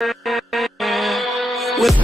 With